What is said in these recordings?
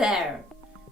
there.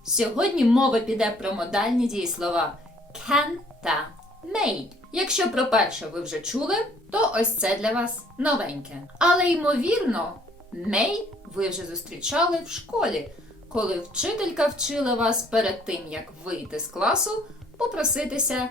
Сьогодні мова піде про модальні дієслова can та may. Якщо про перше ви вже чули, то ось це для вас новеньке. Але ймовірно, may ви вже зустрічали в школі, коли вчителька вчила вас перед тим, як вийти з класу, попроситися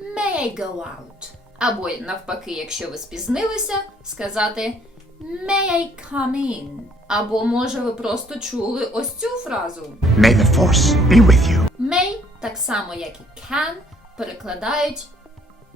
May I go out? Або навпаки, якщо ви спізнилися, сказати May I come in? Або може ви просто чули ось цю фразу. May the Force be with you. May, так само як і can, перекладають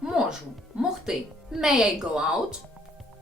можу, могти. May I go out?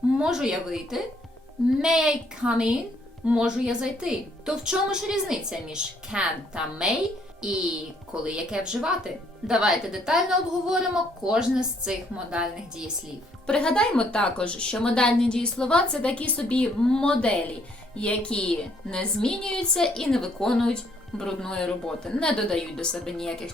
Можу я вийти? May I come in? Можу я зайти? То в чому ж різниця між can та may і коли яке вживати? Давайте детально обговоримо кожне з цих модальних дієслів. Пригадаймо також, що модальні дієслова це такі собі моделі, які не змінюються і не виконують брудної роботи, не додають до себе ніяких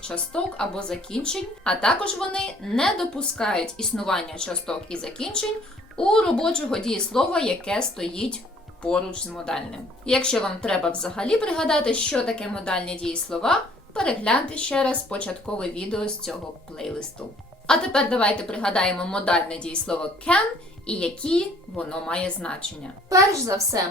часток або закінчень, а також вони не допускають існування часток і закінчень у робочого дієслова, яке стоїть поруч з модальним. Якщо вам треба взагалі пригадати, що таке модальні дієслова, перегляньте ще раз початкове відео з цього плейлисту. А тепер давайте пригадаємо модальне дієслово can і які воно має значення. Перш за все,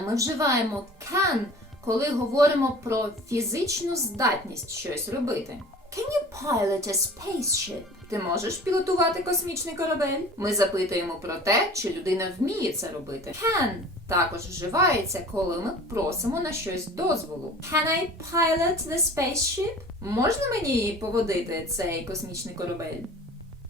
ми вживаємо can, коли говоримо про фізичну здатність щось робити. Can you pilot a spaceship? Ти можеш пілотувати космічний корабель? Ми запитуємо про те, чи людина вміє це робити. Can також вживається, коли ми просимо на щось дозволу. Can I pilot the spaceship? Можна мені поводити цей космічний корабель?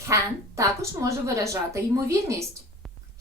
Can також може виражати ймовірність.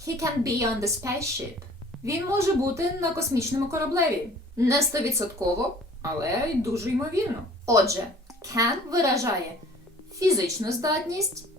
He can be on the spaceship. Він може бути на космічному кораблеві. Не стовідсотково, але й дуже ймовірно. Отже, can виражає фізичну здатність,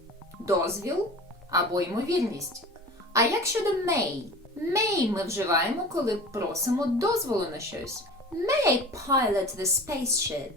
дозвіл або ймовірність. А як щодо may? May ми вживаємо, коли просимо дозволу на щось. May pilot the spaceship?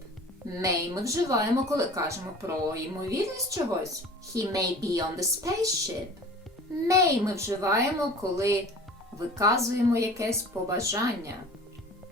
May ми вживаємо, коли кажемо про ймовірність чогось. He may be on the spaceship. May ми вживаємо, коли виказуємо якесь побажання.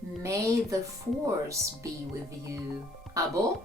May the force be with you. Або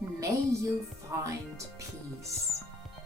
May you find peace.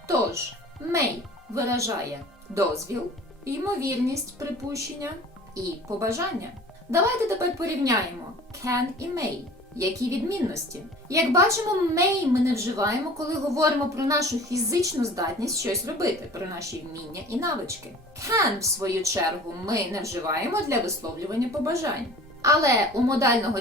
Тож, may виражає дозвіл, ймовірність припущення і побажання. Давайте тепер порівняємо can і may. Які відмінності? Як бачимо, may ми не вживаємо, коли говоримо про нашу фізичну здатність щось робити, про наші вміння і навички. Can, в свою чергу, ми не вживаємо для висловлювання побажань. Але у модального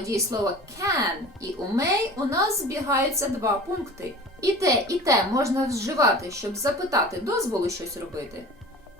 дієслова can і у may у нас збігаються два пункти. І те, і те можна вживати, щоб запитати дозволу щось робити.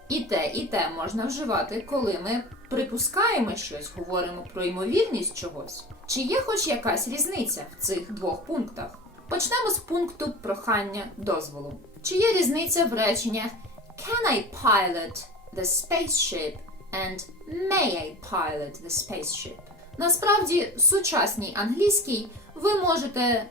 І те, і те можна вживати, коли ми припускаємо щось, говоримо про ймовірність чогось. Чи є хоч якась різниця в цих двох пунктах? Почнемо з пункту прохання дозволу. Чи є різниця в реченнях Can I pilot the spaceship and May I pilot the spaceship? Насправді, сучасній англійській ви можете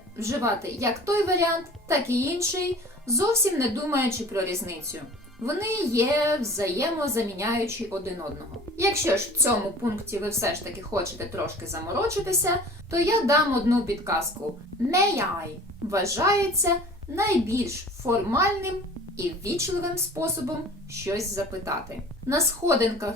вживати як той варіант, так і інший, зовсім не думаючи про різницю. Вони є взаємозаміняючі один одного. Якщо ж в цьому пункті ви все ж таки хочете трошки заморочитися, то я дам одну підказку. May вважається найбільш формальним і ввічливим способом щось запитати. На сходинках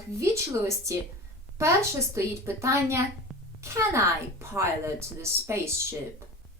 ввічливості перше стоїть питання Can I pilot the spaceship?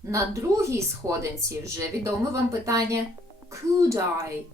На другій сходинці вже відоме вам питання Could I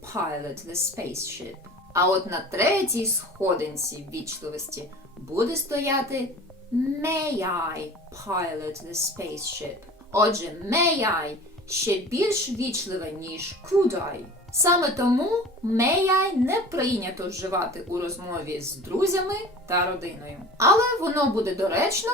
pilot the spaceship? А от на третій сходинці ввічливості буде стояти May I pilot the spaceship? Отже, may I ще більш вічливе, ніж could I. Саме тому may I не прийнято вживати у розмові з друзями та родиною. Але воно буде доречно,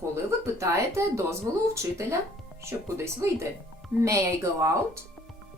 коли ви питаєте дозволу у вчителя, щоб кудись вийти. May I go out?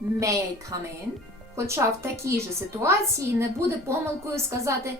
May I come in? Хоча в такій же ситуації не буде помилкою сказати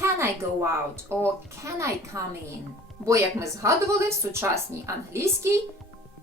Can I go out? or Can I come in? Бо, як ми згадували, в сучасній англійській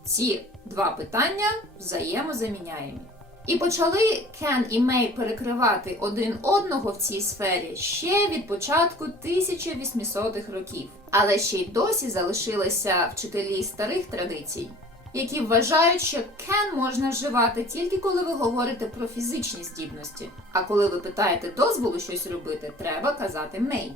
ці два питання взаємозаміняємі. І почали Кен і Мей перекривати один одного в цій сфері ще від початку 1800-х років. Але ще й досі залишилися вчителі старих традицій, які вважають, що Кен можна вживати тільки коли ви говорите про фізичні здібності. А коли ви питаєте дозволу щось робити, треба казати Мей.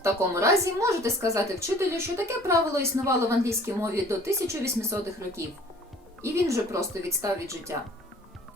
В такому разі можете сказати вчителю, що таке правило існувало в англійській мові до 1800-х років, і він вже просто відстав від життя.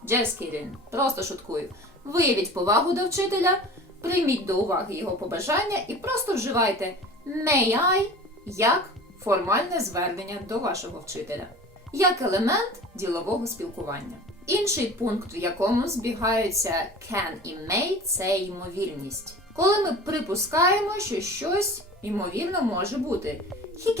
Just kidding. Просто шуткую. Виявіть повагу до вчителя, прийміть до уваги його побажання і просто вживайте may I як формальне звернення до вашого вчителя, як елемент ділового спілкування. Інший пункт, в якому збігаються can і may, це ймовірність. Коли ми припускаємо, що щось ймовірно може бути. He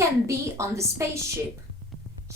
can be on the spaceship.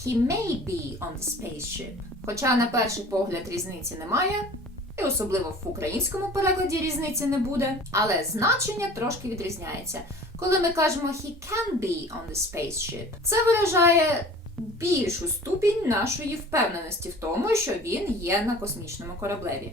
He may be on the spaceship. Хоча на перший погляд різниці немає, і особливо в українському перекладі різниці не буде, але значення трошки відрізняється. Коли ми кажемо he can be on the spaceship, це виражає більшу ступінь нашої впевненості в тому, що він є на космічному кораблеві.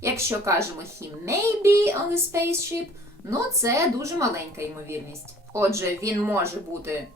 Якщо кажемо he may be on a spaceship, ну це дуже маленька ймовірність. Отже, він може бути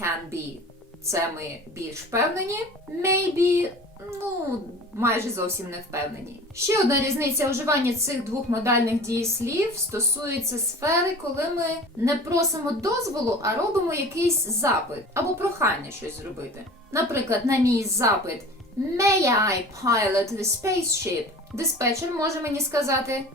can be це ми більш впевнені. Maybe, ну, майже зовсім не впевнені. Ще одна різниця уживання цих двох модальних дієслів стосується сфери, коли ми не просимо дозволу, а робимо якийсь запит або прохання щось зробити. Наприклад, на мій запит May I pilot the spaceship? Диспетчер може мені сказати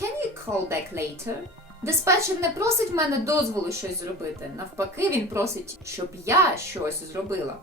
Can you call back later? Диспетчер не просить мене дозволу щось зробити. Навпаки, він просить, щоб я щось зробила.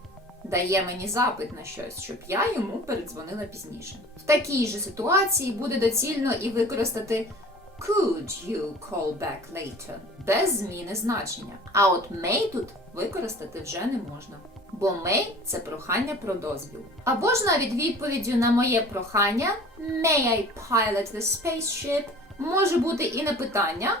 Дає мені запит на щось, щоб я йому передзвонила пізніше. В такій же ситуації буде доцільно і використати could you call back later без зміни значення. А от may тут використати вже не можна. Бо may – це прохання про дозвіл. Або ж навіть відповіддю на моє прохання May I pilot the spaceship може бути і не питання,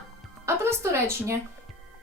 а просто речення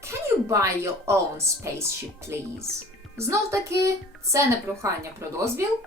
Can you buy your own spaceship, please? Знов таки, це не прохання про дозвіл,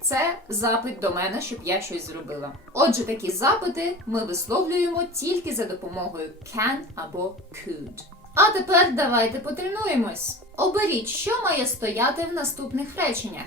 це запит до мене, щоб я щось зробила. Отже, такі запити ми висловлюємо тільки за допомогою can або could. А тепер давайте потренуємось. Оберіть, що має стояти в наступних реченнях: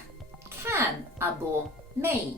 can або may.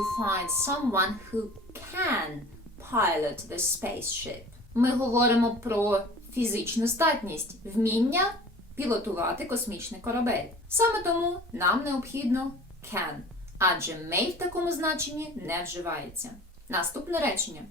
To find someone who can pilot the spaceship. Ми говоримо про фізичну здатність, вміння пілотувати космічний корабель. Саме тому нам необхідно can, адже may в такому значенні не вживається. Наступне речення.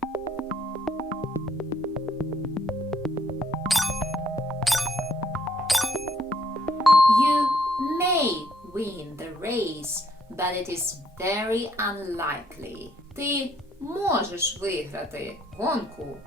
You may win the race, but it is very unlikely. Ти можеш виграти гонку,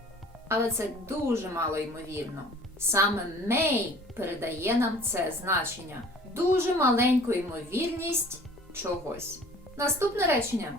але це дуже мало ймовірно. Саме may передає нам це значення. Дуже маленьку ймовірність чогось. Наступне речення.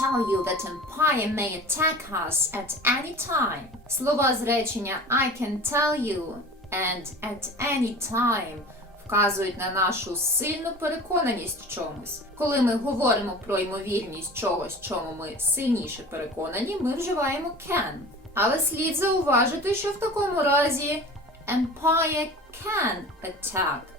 Tell you that Empire may attack us at any time. Слова з речення I can tell you and at any time вказують на нашу сильну переконаність в чомусь. Коли ми говоримо про ймовірність чогось, чому ми сильніше переконані, ми вживаємо can. Але слід зауважити, що в такому разі Empire can attack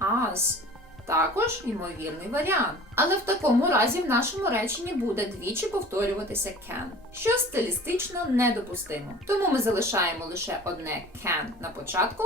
us також ймовірний варіант. Але в такому разі в нашому реченні буде двічі повторюватися can, що стилістично недопустимо. Тому ми залишаємо лише одне can на початку,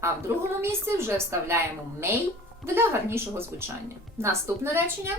а в другому місці вже вставляємо may для гарнішого звучання. Наступне речення.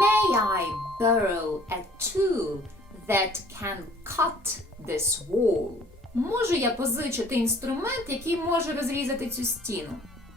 May I borrow a tool that can cut this wall? Можу я позичити інструмент, який може розрізати цю стіну?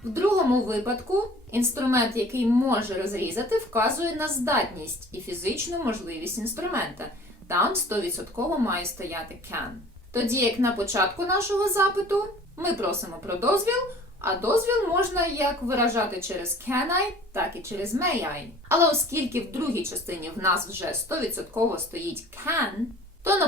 В другому випадку інструмент, який може розрізати, вказує на здатність і фізичну можливість інструмента. Там 100% має стояти can. Тоді як на початку нашого запиту Ми просимо про дозвіл, а дозвіл можна як виражати через can I, так і через may I. Але оскільки в другій частині в нас вже 100% стоїть can, то на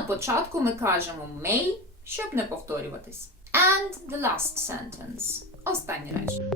початку ми кажемо may, щоб не повторюватись. And the last sentence. Останнє речення.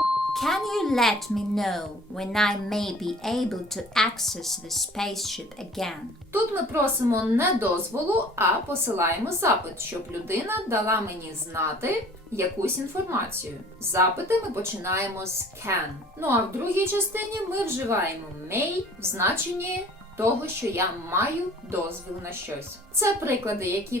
Can you let me know when I may be able to access the spaceship again? Тут ми просимо не дозволу, а посилаємо запит, щоб людина дала мені знати якусь інформацію. Запити ми починаємо з can. Ну а в другій частині ми вживаємо may в значенні того, що я маю дозвіл на щось. Це приклади, які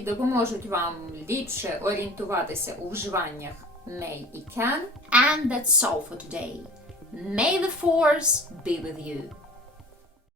допоможуть вам ліпше орієнтуватися у вживаннях may і can. And that's all for today. May the force be with you.